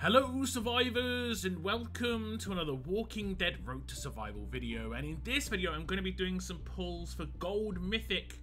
Hello survivors and welcome to another Walking Dead Road to Survival video. And in this video I'm going to be doing some pulls for Gold Mythic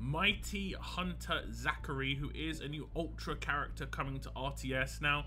Mighty Hunter Zachary who is a new Ultra character coming to RTS. Now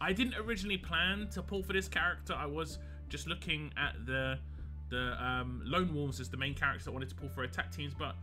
I didn't originally plan to pull for this character, I was just looking at the the um, Lone Wolves as the main characters I wanted to pull for attack teams but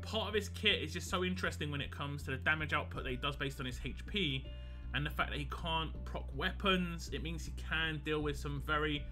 part of his kit is just so interesting when it comes to the damage output that he does based on his HP and the fact that he can't proc weapons, it means he can deal with some very,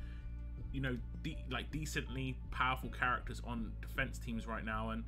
you know, de like decently powerful characters on defense teams right now. And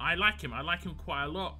I like him. I like him quite a lot.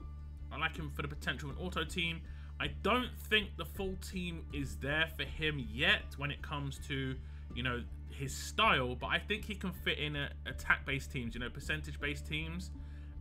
I like him for the potential in auto team. I don't think the full team is there for him yet when it comes to, you know, his style, but I think he can fit in attack-based teams, you know, percentage-based teams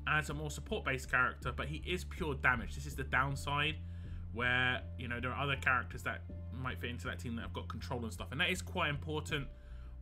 as a more support-based character, but he is pure damage. This is the downside where you know there are other characters that might fit into that team that have got control and stuff, and that is quite important.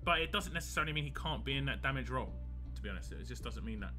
But it doesn't necessarily mean he can't be in that damage role. To be honest, it just doesn't mean that.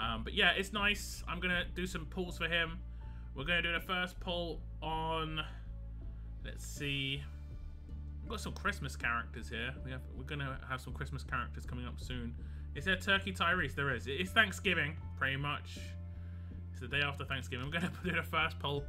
Um, but yeah, it's nice. I'm gonna do some pulls for him. We're gonna do the first pull on. Let's see. We've got some Christmas characters here. We have. We're gonna have some Christmas characters coming up soon. Is there Turkey Tyrese? There is. It's Thanksgiving, pretty much. It's the day after Thanksgiving. We're gonna do the first pull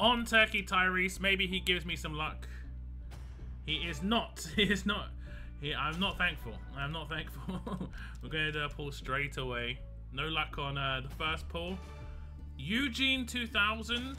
on Turkey Tyrese. Maybe he gives me some luck. He is not. He is not. He, I'm not thankful. I'm not thankful. We're going to pull straight away. No luck on uh, the first pull. Eugene 2000.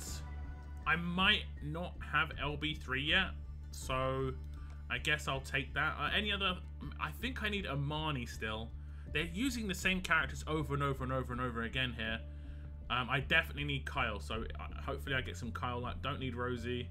I might not have LB3 yet. So I guess I'll take that. Uh, any other... I think I need Amani still. They're using the same characters over and over and over and over again here. Um, I definitely need Kyle, so uh, hopefully I get some Kyle. I don't need Rosie.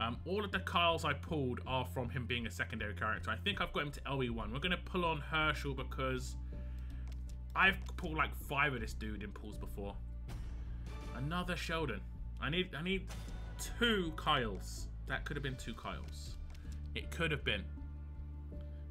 Um, all of the Kyles I pulled are from him being a secondary character. I think I've got him to LB1. We're going to pull on Hershel because I've pulled like five of this dude in pulls before. Another Sheldon. I need I need two Kyles. That could have been two Kyles. It could have been.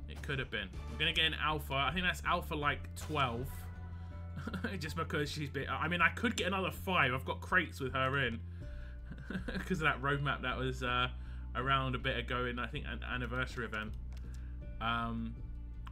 It could have been. We're going to get an Alpha. I think that's Alpha like 12. just because she's bit. I mean, I could get another five. I've got crates with her in because of that roadmap that was uh, around a bit ago in I think an anniversary event. Um,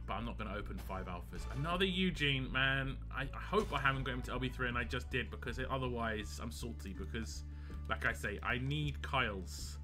but I'm not going to open five alphas. Another Eugene, man. I, I, hope I haven't got him to LB3 and I just did because it, otherwise I'm salty because, like I say, I need Kyles.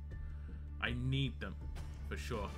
I need them for sure.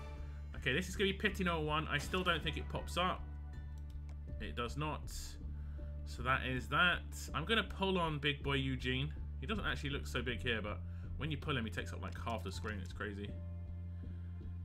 Okay, this is going to be Pity no 01. I still don't think it pops up. It does not. So that is that. I'm going to pull on Big Boy Eugene. He doesn't actually look so big here, but when you pull him, he takes up like half the screen. It's crazy.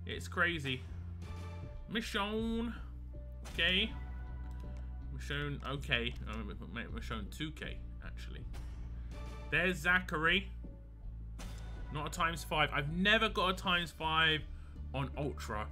It's crazy. Michonne. Okay. Michonne. Okay. Michonne 2K, actually. There's Zachary. Not a times 5. I've never got a times 5 on Ultra.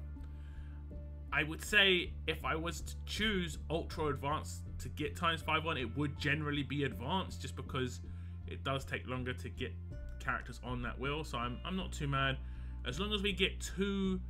I would say if I was to choose Ultra Advanced to get times 5 on, it would generally be Advanced just because it does take longer to get characters on that wheel. So I'm, I'm not too mad. As long as we get two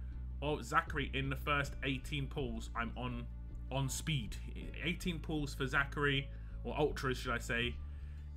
of Zachary in the first 18 pulls, I'm on on speed. 18 pulls for Zachary, or Ultras should I say,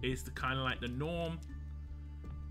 is the kind of like the norm.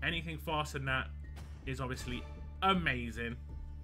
Anything faster than that is obviously amazing.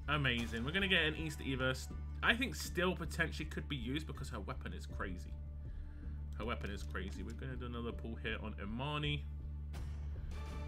Amazing. We're going to get an Easter Everse I think still potentially could be used because her weapon is crazy. Her weapon is crazy. We're going to do another pull here on Imani.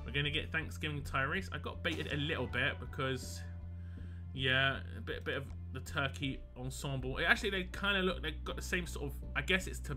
We're going to get Thanksgiving Tyrese. I got baited a little bit because, yeah, a bit, bit of the turkey ensemble. It actually, they kind of look, they've got the same sort of, I guess it's to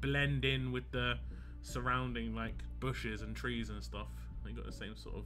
blend in with the surrounding, like, bushes and trees and stuff. They got the same sort of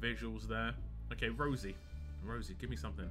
visuals there. Okay, Rosie. Rosie, give me something.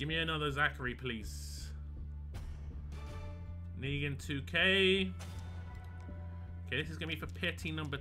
Give me another Zachary, please. Negan 2K. Okay, this is going to be for Pity number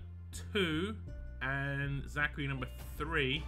2 and Zachary number 3.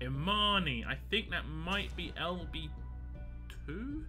Imani, I think that might be LB2?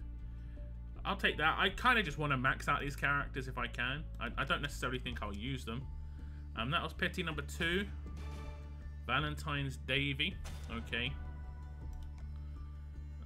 I'll take that. I kind of just want to max out these characters if I can. I, I don't necessarily think I'll use them. Um, that was Pity number 2. Valentine's Davy. Okay.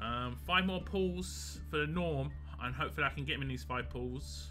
Um, five more pulls for the norm, and hopefully I can get him in these five pulls.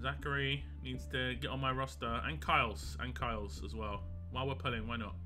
Zachary needs to get on my roster, and Kyle's, and Kyle's as well. While we're pulling, why not?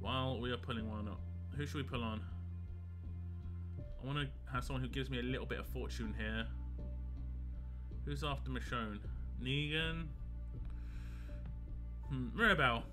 While we are pulling, why not? who should we pull on? I want to have someone who gives me a little bit of fortune here. Who's after Michonne? Negan? Hmm, Mirabelle.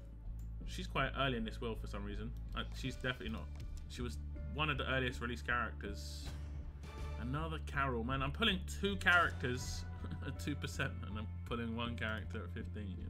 She's quite early in this world for some reason. Uh, she's definitely not. She was one of the earliest released characters. Another Carol. Man, I'm pulling two characters at 2% and I'm pulling one character at 15, you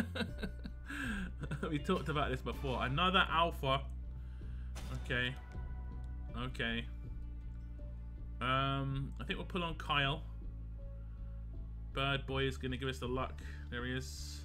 know. we talked about this before. Another alpha. Okay. Okay. Um, I think we'll pull on Kyle. Bird Boy is going to give us the luck. There he is.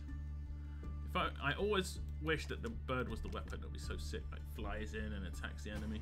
I, always wish that the bird was the weapon. It would be so sick. Like flies in and attacks the enemy.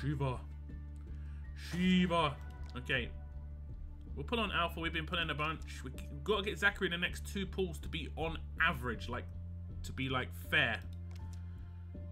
Shiva. Shiva. Okay. We'll pull on Alpha. We've been pulling a bunch. We've got to get Zachary in the next two pulls to be on average. Like, to be, like, fair.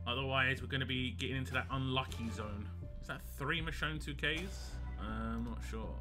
Otherwise, we're going to be getting into that unlucky zone. Is that three Michonne 2Ks? I'm not sure.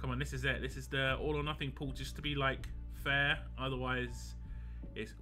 Come on, this is it. This is the all or nothing pull just to be, like, fair. Otherwise,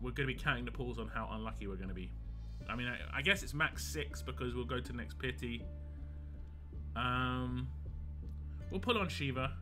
we're going to be counting the pulls on how unlucky we're going to be. I mean, I, I, guess it's max six because we'll go to the next pity. Um, we'll pull on Shiva.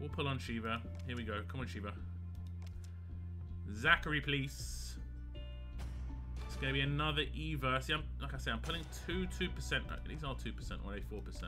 We'll pull on Shiva. Here we go. Come on, Shiva. Zachary, please. It's going to be another Eva. See, I'm, like I said, I'm pulling two 2%. These are 2% or a 4%.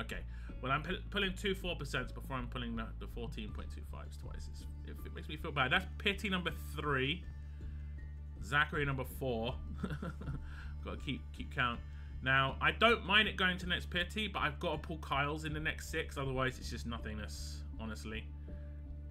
Okay. Well, I'm pulling two 4% before I'm pulling the, the 14.25s twice. It's, it, it makes me feel bad. That's pity number three. Zachary number four. Got to keep keep count. Now, I don't mind it going to next pity, but I've got to pull Kyle's in the next six. Otherwise, it's just nothingness, honestly.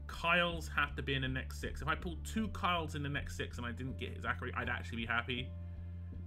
Kyle's have to be in the next six. If I pull two Kyle's in the next six and I didn't get Zachary, I'd actually be happy,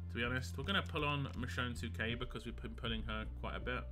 to be honest. We're going to pull on Michonne 2K because we've been pulling her quite a bit.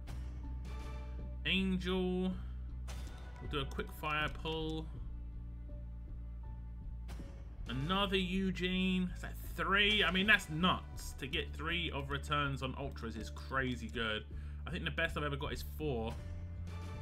Angel. We'll do a quick fire pull. Another Eugene. Is that three? I mean, that's nuts. To get three of returns on Ultras is crazy good. I think the best I've ever got is four.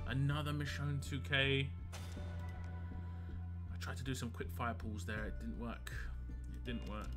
Another Michonne 2K. I tried to do some quick fire pulls there. It didn't work. It didn't work.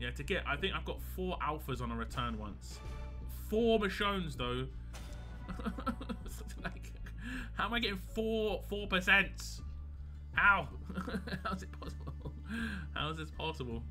Yeah, to get, I think I've got four alphas on a return once. Four Michonnes, though. how am I getting four, four percent? How? How's it possible? How is this possible?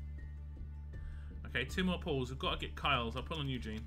Okay, two more pulls. We've got to get Kyle's. I'll pull on Eugene.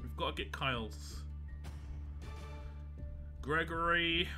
We've got to get Kyle's. Gregory.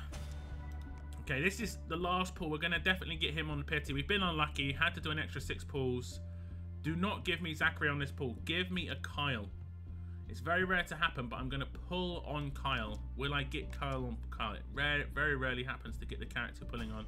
Okay, this is the last pull. We're going to definitely get him on the pity. We've been unlucky. Had to do an extra six pulls. Do not give me Zachary on this pull. Give me a Kyle. It's very rare to happen, but I'm going to pull on Kyle. Will I get Kyle on Kyle? It rare, very rarely happens to get the character pulling on.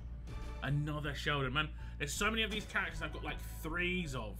Another Sheldon, man. There's so many of these characters I've got like threes of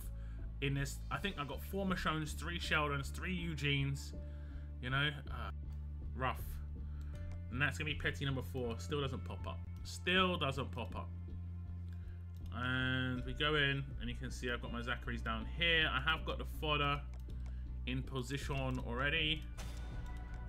in this. I think I've got four Michonnes, three Sheldons, three Eugenes. You know, uh, rough. And that's going to be pity number four. Still doesn't pop up. Still doesn't pop up. And we go in, and you can see I've got my Zachary's down here. I have got the fodder in position already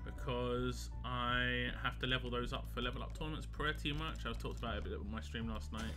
because I have to level those up for level up tournaments pretty much. I was talked about it a bit on my stream last night.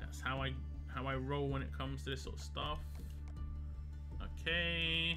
That's how I how I roll when it comes to this sort of stuff. Okay.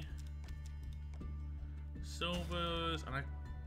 Silvers, and I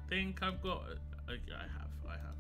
think I've got. okay, I have, I have,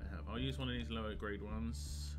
I have. I'll use one of these lower grade ones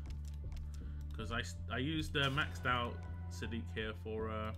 because I I used the maxed out Siddiq here for uh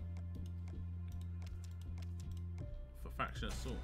for faction assault.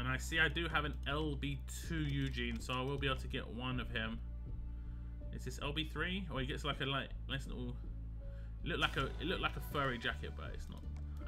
And I see I do have an LB2 Eugene, so I will be able to get one of him. Is this LB3? Or he gets like a like nice little look like a it looked like a furry jacket, but it's not.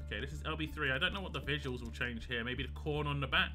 Okay, this is LB3. I don't know what the visuals will change here. Maybe the corn on the back.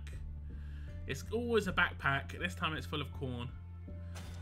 It's always a backpack. This time it's full of corn.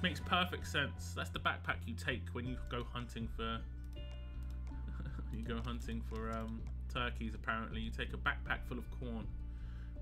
Makes perfect sense. That's the backpack you take when you go hunting for you go hunting for um, turkeys apparently. You take a backpack full of corn.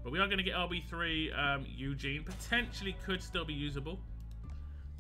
But we are going to get LB3 um, Eugene. Potentially could still be usable.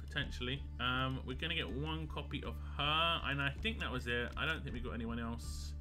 Potentially. Um, we're going to get one copy of her. And I think that was it. I don't think we got anyone else.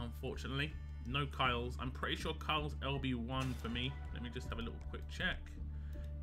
Unfortunately. No Kyle's. I'm pretty sure Kyle's LB1 for me. Let me just have a little quick check.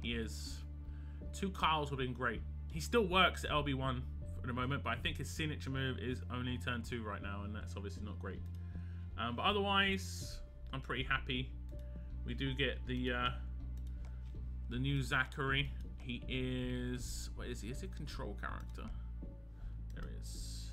He is. Two Kyle's would have been great. He still works at LB1 at the moment, but I think his signature move is only turn two right now, and that's obviously not great. Um, but otherwise, I'm pretty happy. We do get the uh, the new Zachary. He is what is he? Is he a control character? There is.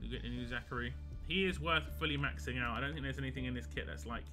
You get the new Zachary. He is worth fully maxing out. I don't think there's anything in this kit that's like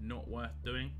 not worth doing.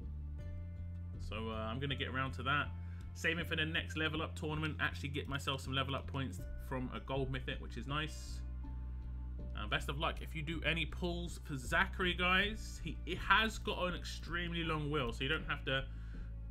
So uh, I'm going to get around to that. Saving for the next level up tournament. Actually get myself some level up points from a gold mythic, which is nice. Uh, best of luck if you do any pulls for Zachary, guys. He it has got an extremely long wheel, so you don't have to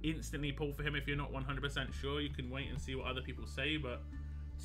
instantly pull for him if you're not 100% sure. You can wait and see what other people say, but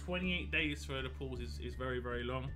28 days for the pulls is, is very, very long.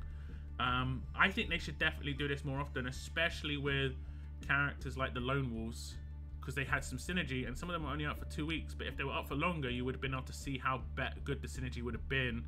Um, I think they should definitely do this more often, especially with characters like the Lone Wolves, because they had some synergy, and some of them were only out for two weeks. But if they were up for longer, you would have been able to see how good the synergy would have been,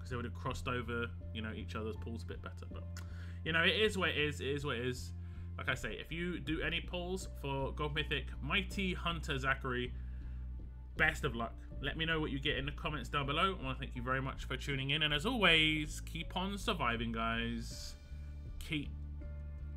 because they would have crossed over, you know, each other's pulls a bit better. But you know, it is what it is. It is what it is. Like I say, if you do any pulls for Gold Mythic Mighty Hunter Zachary, best of luck. Let me know what you get in the comments down below. I want to thank you very much for tuning in. And as always, keep on surviving, guys. Keep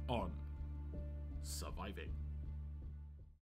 on surviving.